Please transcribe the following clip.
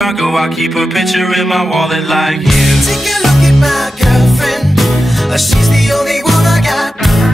Chicago, I keep a picture in my wallet like you. Take a look at my girlfriend. Uh, she's the only one.